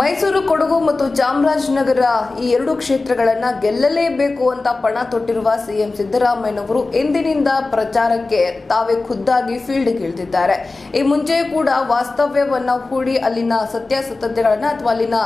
ಮೈಸೂರು, ಕೊಡಗು ಮತ್ತು ಚಾಮರಾಜನಗರ ಈ ಎರಡು ಕ್ಷೇತ್ರಗಳನ್ನ ಗೆಲ್ಲಲೇಬೇಕು ಅಂತ ಪಣ ತೊಟ್ಟಿರುವ ಸಿಎಂ ಸಿದ್ದರಾಮಯ್ಯನವರು ಎಂದಿನಿಂದ ಪ್ರಚಾರಕ್ಕೆ ತಾವೇ ಖುದ್ದಾಗಿ ಫೀಲ್ಡ್ ಇಳಿದಿದ್ದಾರೆ ಈ ಮುಂಚೆಯೂ ಕೂಡ ವಾಸ್ತವ್ಯವನ್ನ ಹೂಡಿ ಅಲ್ಲಿನ ಸತ್ಯಾಸತ್ಯತೆಗಳನ್ನ ಅಥವಾ ಅಲ್ಲಿನ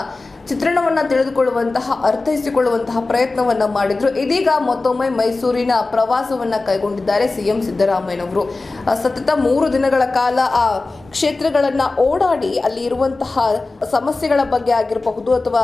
ಚಿತ್ರಣವನ್ನ ತಿಳಿದುಕೊಳ್ಳುವಂತಹ, ಅರ್ಥೈಸಿಕೊಳ್ಳುವಂತಹ ಪ್ರಯತ್ನವನ್ನ ಮಾಡಿದ್ರು. ಇದೀಗ ಮತ್ತೊಮ್ಮೆ ಮೈಸೂರಿನ ಪ್ರವಾಸವನ್ನ ಕೈಗೊಂಡಿದ್ದಾರೆ ಸಿಎಂ ಸಿದ್ದರಾಮಯ್ಯನವರು. ಸತತ ಮೂರು ದಿನಗಳ ಕಾಲ ಆ ಕ್ಷೇತ್ರಗಳನ್ನ ಓಡಾಡಿ ಅಲ್ಲಿ ಇರುವಂತಹ ಸಮಸ್ಯೆಗಳ ಬಗ್ಗೆ ಆಗಿರಬಹುದು ಅಥವಾ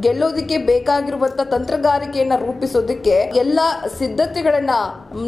ಗೆಲ್ಲೋದಿಕ್ಕೆ ಬೇಕಾಗಿರುವಂತಹ ತಂತ್ರಗಾರಿಕೆಯನ್ನ ರೂಪಿಸೋದಕ್ಕೆ ಎಲ್ಲ ಸಿದ್ಧತೆಗಳನ್ನ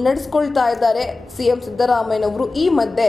ನಡೆಸ್ಕೊಳ್ತಾ ಇದ್ದಾರೆ ಸಿಎಂ ಸಿದ್ದರಾಮಯ್ಯನವರು. ಈ ಮಧ್ಯೆ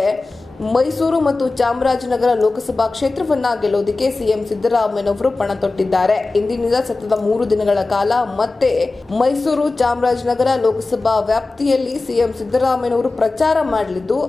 ಮೈಸೂರು ಮತ್ತು ಚಾಮರಾಜನಗರ ಲೋಕಸಭಾ ಕ್ಷೇತ್ರವನ್ನ ಗೆಲ್ಲೋದಕ್ಕೆ ಸಿಎಂ ಸಿದ್ದರಾಮಯ್ಯನವರು ಪಣ ತೊಟ್ಟಿದ್ದಾರೆ. ಇಂದಿನಿಂದ ಸತತ ಮೂರು ದಿನಗಳ ಕಾಲ ಮತ್ತೆ ಮೈಸೂರು ಚಾಮರಾಜನಗರ ಲೋಕಸಭಾ ವ್ಯಾಪ್ತಿಯಲ್ಲಿ ಸಿಎಂ ಸಿದ್ದರಾಮಯ್ಯನವರು ಪ್ರಚಾರ ಮಾಡಲಿದ್ದು,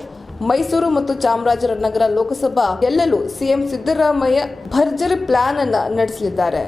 ಮೈಸೂರು ಮತ್ತು ಚಾಮರಾಜನಗರ ಲೋಕಸಭಾ ಗೆಲ್ಲಲು ಸಿಎಂ ಸಿದ್ದರಾಮಯ್ಯ ಭರ್ಜರಿ ಪ್ಲಾನ್ ಅನ್ನ ನಡೆಸಲಿದ್ದಾರೆ.